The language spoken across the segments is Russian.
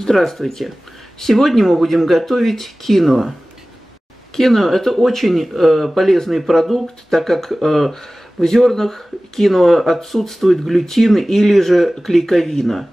Здравствуйте! Сегодня мы будем готовить киноа. Киноа – это очень э, полезный продукт, так как э, в зернах киноа отсутствует глютин или же клейковина.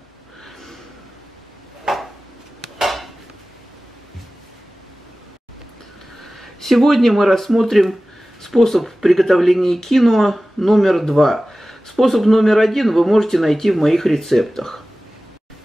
Сегодня мы рассмотрим способ приготовления киноа номер два. Способ номер один вы можете найти в моих рецептах.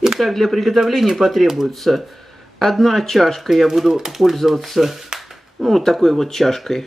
Итак, для приготовления потребуется одна чашка, я буду пользоваться ну, вот такой вот чашкой,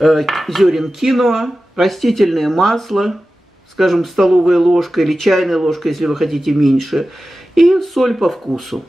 э, зерен киноа, растительное масло, скажем, столовая ложка или чайная ложка, если вы хотите меньше, и соль по вкусу.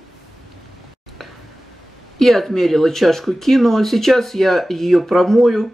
И отмерила чашку киноа. Сейчас я ее промою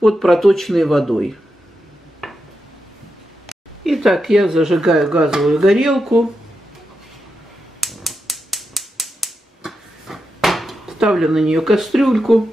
под проточной водой. Итак, я зажигаю газовую горелку. Ставлю на нее кастрюльку.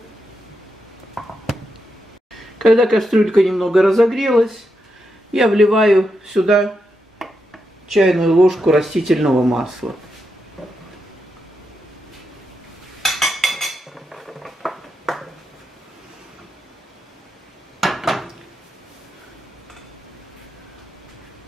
Когда кастрюлька немного разогрелась, я вливаю сюда чайную ложку растительного масла.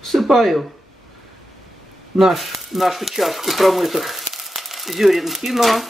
Всыпаю наш, нашу чашку промытых зерен киноа.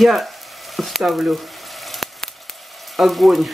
Я ставлю огонь,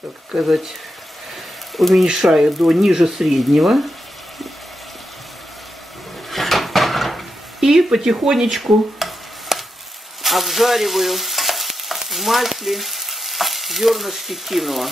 так сказать, уменьшаю до ниже среднего. И потихонечку обжариваю в масле зернышки киноа.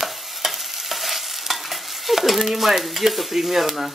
Это занимает где-то примерно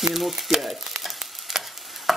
минут пять.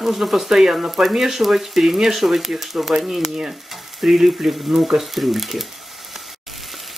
Нужно постоянно помешивать, перемешивать их, чтобы они не прилипли к дну кастрюльки.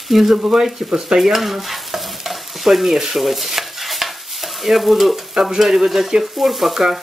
Не забывайте постоянно помешивать. Я буду обжаривать до тех пор, пока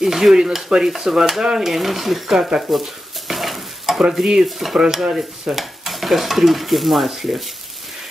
из зерен испарится вода, и они слегка так вот прогреются, прожарятся в кастрюльке в масле.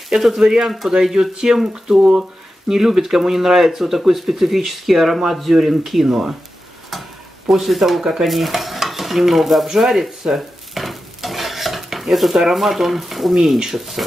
Этот вариант подойдет тем, кто не любит, кому не нравится вот такой специфический аромат зерен киноа после того, как они немного обжарятся, этот аромат, он уменьшится.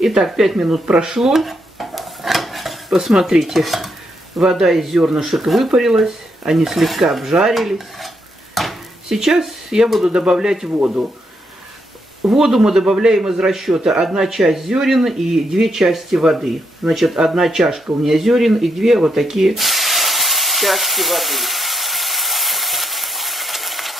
Итак, 5 минут прошло. Посмотрите, вода из зернышек выпарилась, они слегка обжарились. Сейчас я буду добавлять воду. Воду мы добавляем из расчета одна часть зерен и две части воды. Значит, одна чашка у меня зерен и две вот такие части воды.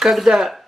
Когда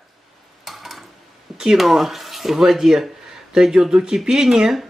кино в воде дойдет до кипения,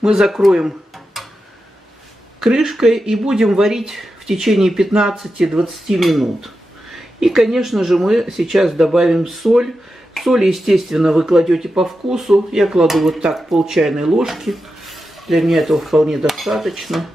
мы закроем крышкой и будем варить в течение 15-20 минут. И, конечно же, мы сейчас добавим соль. Соль, естественно, вы кладете по вкусу. Я кладу вот так пол чайной ложки. Для меня этого вполне достаточно.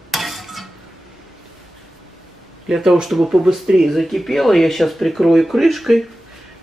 Для того, чтобы побыстрее закипело, я сейчас прикрою крышкой.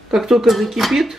Как только закипит,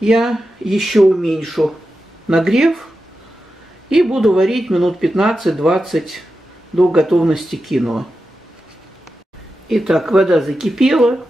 я еще уменьшу нагрев и буду варить минут 15-20 до готовности киноа. Итак, вода закипела.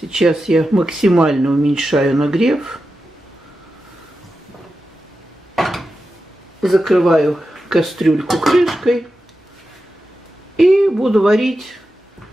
Сейчас я максимально уменьшаю нагрев. Закрываю кастрюльку крышкой. И буду варить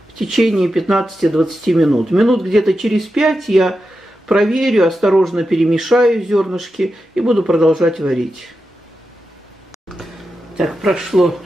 в течение 15-20 минут. Минут где-то через 5 я проверю, осторожно перемешаю зернышки и буду продолжать варить. Так, прошло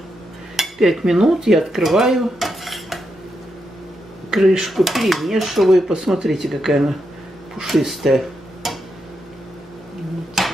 5 минут, я открываю крышку, перемешиваю. Посмотрите, какая она пушистая.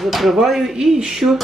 Закрываю и еще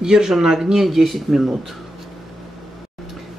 держим на огне 10 минут.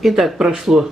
Итак, прошло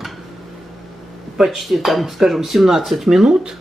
почти там, скажем, 17 минут.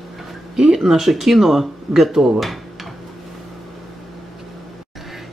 И наше кино готово.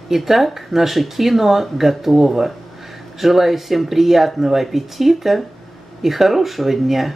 Итак, наше кино готово. Желаю всем приятного аппетита и хорошего дня.